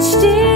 Still. it.